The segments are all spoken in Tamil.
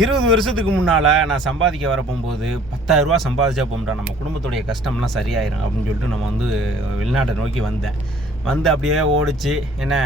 இருபது வருஷத்துக்கு முன்னால் நான் சம்பாதிக்க வர போகும்போது பத்தாயிரரூபா சம்பாதிச்சா போகும்டா நம்ம குடும்பத்துடைய கஷ்டம்லாம் சரியாயிரும் அப்படின்னு சொல்லிட்டு நம்ம வந்து வெளிநாட்டை நோக்கி வந்தேன். வந்து அப்படியே ஓடிச்சு என்ன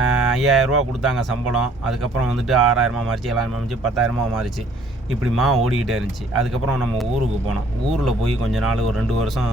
ஐயாயிரரூபா ஐயாயிரரூவா கொடுத்தாங்க சம்பளம். அதுக்கப்புறம் வந்துட்டு ஆறாயிரமா மாறிச்சு ஏழாயிரமா மாறிச்சு பத்தாயிரமா மாறிச்சு. இப்படிமா ஓடிக்கிட்டே இருந்துச்சு. அதுக்கப்புறம் நம்ம ஊருக்கு போனோம். ஊரில் போய் கொஞ்ச நாள் ஒரு ரெண்டு வருஷம்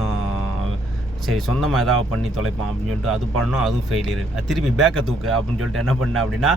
சரி சொந்தமாக ஏதாவது பண்ணி தொலைப்பான் அப்படின்னு சொல்லிட்டு அது பண்ணோம் அதுவும் ஃபெயிலியர் திருப்பி பேக்கை தூக்கு அப்படின்னு சொல்லிட்டு என்ன பண்ணேன் அப்படின்னா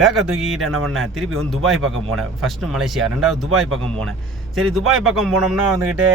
பேக்கை தூக்கிக்கிட்டு என்ன பண்ணேன் திருப்பி வந்து துபாய் பக்கம் போனேன். ஃபஸ்ட்டு மலேசியா ரெண்டாவது துபாய் பக்கம் போனேன். சரி துபாய் பக்கம் போனோம்னா வந்துக்கிட்டு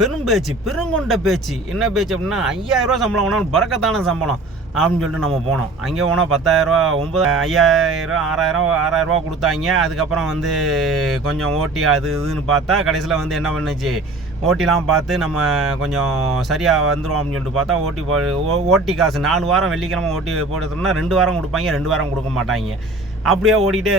பெரும் பேச்சு பெருங்கொண்ட பேச்சு. என்ன பேச்சு அப்படின்னா ஐயாயிரரூவா சம்பளம் வேணாலும் பறக்கத்தான சம்பளம். அப்படின்னு சொல்லிட்டு நம்ம போனோம். அங்கே போனால் பத்தாயிரரூவா ஒம்பது ஐயாயிரம் ஆறாயிரம் ஆறாயிரரூவா கொடுத்தாங்க. அதுக்கப்புறம் வந்து கொஞ்சம் ஓட்டி அது இதுன்னு பார்த்தா கடைசியில் வந்து என்ன பண்ணுச்சு? ஓட்டிலாம் பார்த்து நம்ம கொஞ்சம் சரியாக வந்துடும் அப்படின்னு சொல்லிட்டு பார்த்தா ஓட்டி போ ஓ- ஓட்டி காசு. நாலு வாரம் வெள்ளிக்கிழமை ஓட்டி போட்டோம்னா ரெண்டு வாரம் கொடுப்பாங்க ரெண்டு வாரம் கொடுக்க மாட்டாங்க. அப்படியே ஓடிட்டே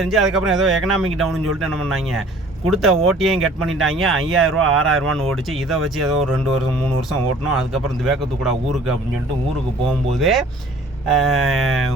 இருந்துச்சு. அதுக்கப்புறம் ஏதோ எக்கனாமிக் டவுன்னு சொல்லிட்டு என்ன பண்ணாங்க? கொடுத்த ஓட்டியையும் கட் பண்ணிட்டாங்க. ஐயாயிரரூவா ஆறாயிரரூவான்னு ஓடிச்சு. இதை வச்சு ஏதோ ஒரு ரெண்டு வருஷம் மூணு வருஷம் ஓட்டணும். அதுக்கப்புறம் இந்த வேக்கத்து கூட ஊருக்கு அப்படின்னு சொல்லிட்டு ஊருக்கு போகும்போது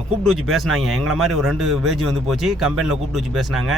கூப்பிட்டு வச்சு பேசுனாங்க. எங்களை மாதிரி ஒரு ரெண்டு பேஜ் வந்து போச்சு. கம்பெனியில் கூப்பிட்டு வச்சு பேசுனாங்க.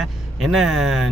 என்ன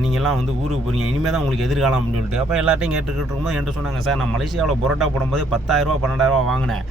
நீங்கள்லாம் வந்து ஊருக்கு போகிறீங்க இனிமேல் தான் உங்களுக்கு எதிர்காலம் அப்படின்னு சொல்லிட்டு. அப்போ எல்லாத்தையும் கேட்டுக்கிட்டு இருக்கும்போது என்கிட்ட சொன்னாங்க சார் நான் மலேசியாவில் பரோட்டா போடும்போது பத்தாயிரரூவா பன்னெண்டாயிரரூவா வாங்கினேன்.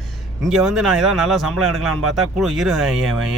இங்கே வந்து நான் ஏதாவது நல்லா சம்பளம் எடுக்கலாம்னு பார்த்தா கூட இரு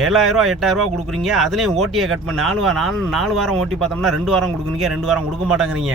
ஏழாயிரரூவா எட்டாயிரரூவா கொடுக்குறீங்க. அதுலேயும் ஓட்டியை கட் பண்ணி. நாலு வாரம் நாலு நாலு வாரம் ஓட்டி பார்த்தோம்னா ரெண்டு வாரம் கொடுக்குறீங்க ரெண்டு வாரம் கொடுக்க மாட்டேங்கிறீங்க.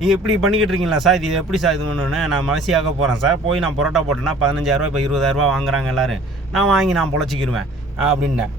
இது இப்படி பண்ணிக்கிட்டு இருக்கீங்களா சார்? இது எப்படி சார் இது ஒன்று நான் மலசியாக போகிறேன் சார். போய் நான் பரோட்டா போட்டேன்னா பதினஞ்சாயிரரூவா இப்போ இருபதாயிரரூவா வாங்குறாங்க எல்லோரும். நான் வாங்கி நான் பொழைச்சிக்கிருவேன். அப்படின்னேன்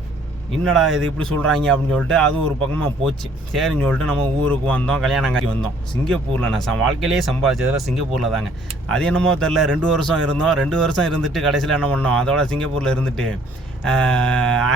என்னடா இது இப்படி சொல்கிறாங்க அப்படின்னு சொல்லிட்டு அது ஒரு பக்கமாக போச்சு. சரின்னு சொல்லிட்டு நம்ம ஊருக்கு வந்தோம் கல்யாணம் காட்சி வந்தோம். சிங்கப்பூரில் நான் ச வாழ்க்கையிலேயே சம்பாதிச்சதில் சிங்கப்பூரில் தாங்க. அது என்னமோ தெரில ரெண்டு வருஷம் இருந்தோம். ரெண்டு வருஷம் இருந்துட்டு கடைசியில் என்ன பண்ணோம்? அதோட சிங்கப்பூரில் இருந்துட்டு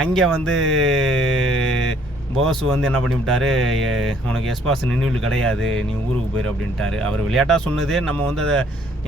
அங்கே வந்து போஸ் வந்து என்ன பண்ணிவிட்டாரு உனக்கு எஸ்பாஸ் நினைவில் கிடையாது நீ ஊருக்கு போயிரு அப்படின்ட்டாரு. அவர் விளையாட்டாக சொன்னதே நம்ம வந்து அதை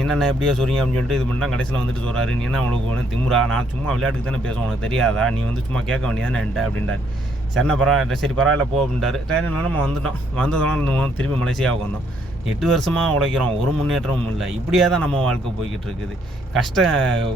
என்னென்ன எப்படியோ சொல்றீங்க அப்படின்னு சொல்லிட்டு இது பண்ணால் கடைசியில் வந்துட்டு சொல்கிறாரு நீ என்ன உனக்கு ஒன்று திமுறா? நான் சும்மா விளையாட்டுக்கு தானே பேசுவேன் உனக்கு தெரியாதா? நீ வந்து சும்மா கேட்க வேண்டியதானே அப்படின்ட்டார். சரி சரிண்ணா பரவாயில்ல சரி பரவாயில்ல போ அப்படின்ட்டாரு. சரி நம்ம வந்துட்டோம். வந்ததுனால திரும்பி மலேசியாவுக்கு வந்தோம். எட்டு வருஷமாக உழைக்கிறோம். ஒரு முன்னேற்றமும் இல்லை. இப்படியே தான் நம்ம வாழ்க்கை போய்கிட்டு இருக்குது கஷ்ட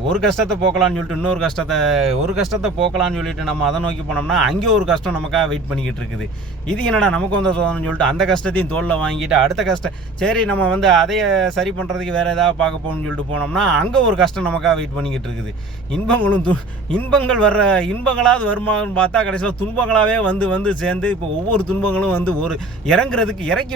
ஒரு கஷ்டத்தை போக்கலாம்னு சொல்லிட்டு இன்னொரு கஷ்டத்தை ஒரு கஷ்டத்தை போக்கலாம்னு சொல்லிட்டு நம்ம அதை நோக்கி போனோம்னா அங்கே ஒரு கஷ்டம் நமக்காக வெயிட் பண்ணிக்கிட்டு இருக்குது இது என்னடா நமக்கு வந்த சோதனைன்னு சொல்லிட்டு அந்த கஷ்டத்தையும் தோளில் வாங்கிட்டு அடுத்த கஷ்டம் சரி நம்ம வந்து அதையே சரி பண்ணுறதுக்கு வேறு ஏதாவது பார்க்க போகணும்னு சொல்லிட்டு போனோம்னா அங்கே ஒரு கஷ்டம் நமக்காக வெயிட் பண்ணிக்கிட்டு இருக்குது இன்பங்களும் து இன்பங்கள் வர்ற இன்பங்களாவது வருமானம்னு பார்த்தா கடைசியில் துன்பங்களாகவே வந்து வந்து சேர்ந்து இப்போ ஒவ்வொரு துன்பங்களும் வந்து ஒரு இறங்குறதுக்கு இறக்கி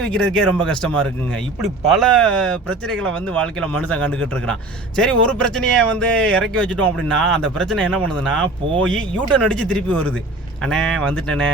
வைக்கிறதுக்கே ரொம்ப கஷ்டமாக இருக்குது இருக்குங்க. இப்படி பல பிரச்சனைகளை வந்து வாழ்க்கையில் மனுஷன் கண்டுக்கிட்டு இருக்கிறான். சரி ஒரு பிரச்சனையை வந்து இறக்கி வச்சுட்டோம் அப்படின்னா அந்த பிரச்சனை என்ன பண்ணுதுன்னா போய் யூட்டன் அடித்து திருப்பி வருது. அண்ணே வந்துட்டேனே.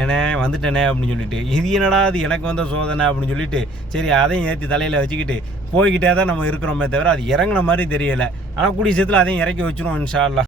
ஏனே வந்துட்டேனே அப்படின்னு சொல்லிட்டு. இது என்னடா அது எனக்கு வந்த சோதனை அப்படின்னு சொல்லிட்டு சரி அதையும் ஏற்றி தலையில் வச்சுக்கிட்டு போய்கிட்டே தான் நம்ம இருக்கிறோமே தவிர அது இறங்குன மாதிரி தெரியலை. ஆனால் கூடிய சீக்கிரத்தில் அதையும் இறக்கி வச்சுருவோம் இன்ஷால்லாம்